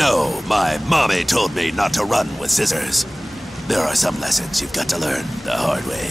No, my mommy told me not to run with scissors. There are some lessons you've got to learn the hard way.